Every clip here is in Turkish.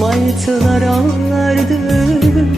Martılar ağlardı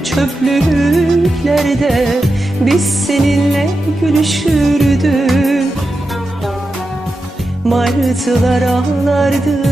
çöplüklerde Biz seninle gülüşürdük Martılar ağlardı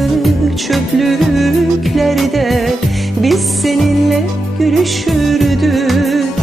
çöplüklerde Biz seninle gülüşürdük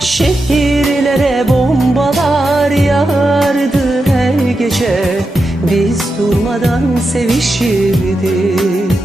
Şehirlere bombalar yağardı her gece Biz durmadan sevişirdik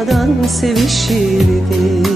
durmadan sevişirdik.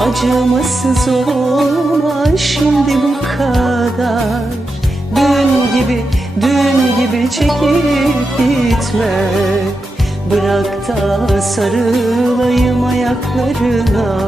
Acımasız olma şimdi bu kadar. Dün gibi, dün gibi çekip gitme. Bırak da sarılayım ayaklarına.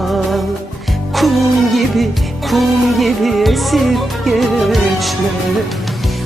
Kum gibi, kum gibi esip geçme.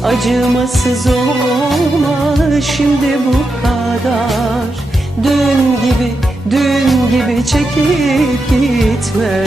Acımasız olma şimdi bu kadar Dün gibi, dün gibi çekip gitme.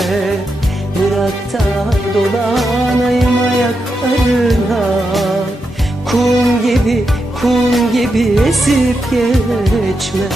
Bırak da dolanayım ayaklarına. Kum gibi, kum gibi esip geçme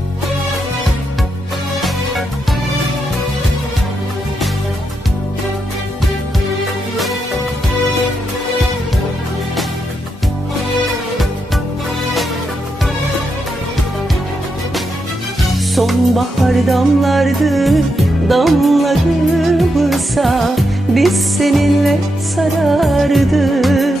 Sonbahar damlardı damlarımıza Biz seninle sarardık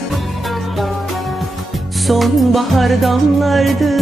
Sonbahar damlardı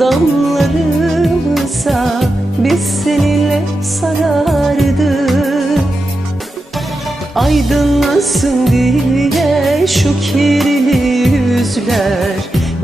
damlarımıza Biz seninle sarardık Aydınlasın diye şu kirli yüzler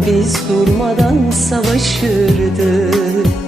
Biz durmadan savaşırdık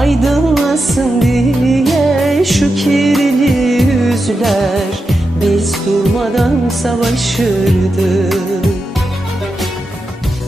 Aydınlasın diye şu kirli yüzler Biz durmadan savaşırdık.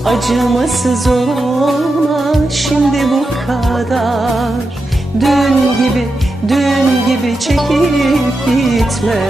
Acımasız olma şimdi bu kadar. Dün gibi, dün gibi çekip gitme.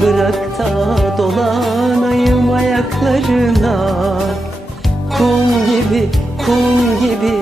Bırak da dolanayım ayaklarına. Kum gibi, kum gibi